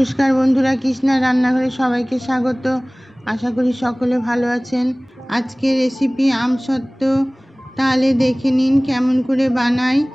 নমস্কার বন্ধুরা, কৃষ্ণা রান্নাঘরে সবাইকে স্বাগত। আশা করি সকলে ভালো আছেন। আজকে রেসিপি আমসত্ত্ব তাহলে দেখে নিন কেমন করে বানাই।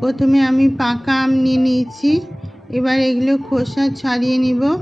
প্রথমে আমি পাকা আম নিয়ে নিয়েছি। এবার এগুলো খোসা ছাড়িয়ে নিব।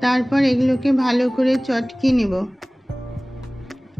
তারপর এগুলোকে ভালো করে চটকে নেব।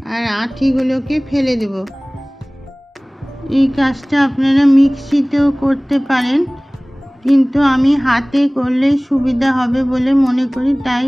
আর আঠিগুলোকে ফেলে দেব। এই কাজটা আপনারা মিক্সিতেও করতে পারেন। কিন্তু আমি হাতে করলে সুবিধা হবে বলে মনে করি, তাই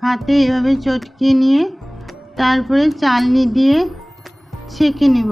হাতে এভাবে চটকে নিয়ে তারপরে চালনি দিয়ে ছেঁকে নেব।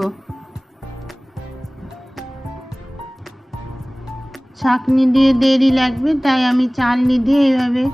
ছাঁকনি দিয়ে দেরি লাগবে, তাই আমি চালনি দিয়ে এভাবে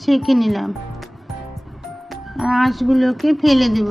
ছেঁকে নিলাম। আর আঁশগুলোকে ফেলে দেব।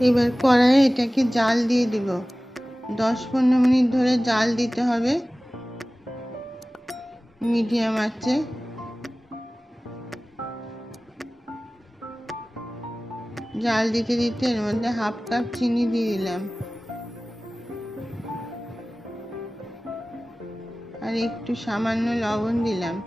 এবার কড়াইয়ে এটাকে জাল দিয়ে দিব। দশ পনেরো মিনিট ধরে জাল দিতে হবে। মিডিয়াম আছে। জাল দিতে দিতে এর মধ্যে হাফ কাপ চিনি দিয়ে দিলাম। আর একটু সামান্য লবণ দিলাম।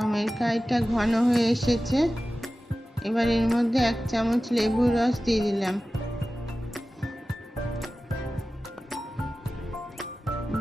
আমের কাইটা ঘন হয়ে এসেছে। এবার এর মধ্যে এক চামচ লেবুর রস দিয়ে দিলাম।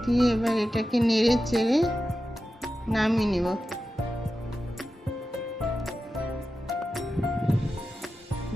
দিয়ে এবার এটাকে নেড়ে চেড়ে নামিয়ে নেব।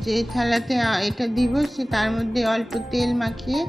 যে থালাতে এটা দিব, সে তার মধ্যে অল্প তেল মাখিয়ে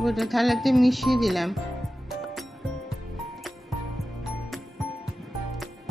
গোটা থালাতে মিশিয়ে দিলাম।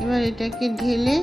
এবার এটাকে ঢেলে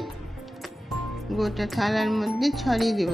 গোটা থালার মধ্যে ছড়িয়ে দেব।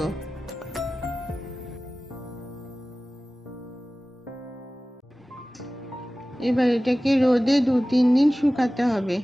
এবার এটাকে রোদে দু তিন দিন শুকাতে হবে।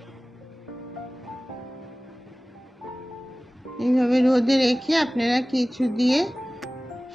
এইভাবে রোদে রেখে আপনারা কিছু দিয়ে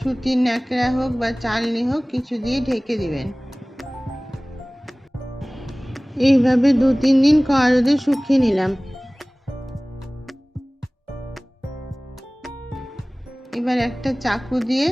সুতির ন্যাকড়া হোক বা চালনি হোক কিছু দিয়ে ঢেকে দিবেন। এইভাবে দু তিন দিন কড়া রোদে শুকিয়ে নিলাম। এবার একটা চাকু দিয়ে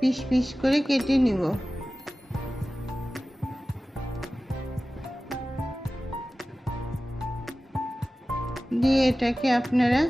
পিস পিস করে কেটে নিব। দিয়ে এটাকে আপনারা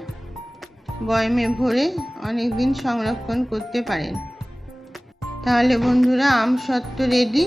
বয়মে ভরে অনেক দিন সংরক্ষণ করতে পারেন। তাহলে বন্ধুরা, আম সত্ত্ব রেডি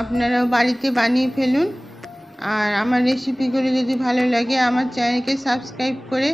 আপনারাও বাড়িতে বানিয়ে ফেলুন। আর আমার রেসিপিগুলো যদি ভালো লাগে, আমার চ্যানেলকে সাবস্ক্রাইব করে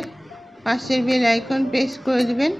পাশের বেল আইকন প্রেস করে দেবেন।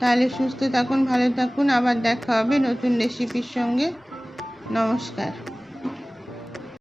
তাহলে সুস্থ থাকুন ভালো থাকুন। আবার দেখা হবে নতুন রেসিপির সঙ্গে। নমস্কার।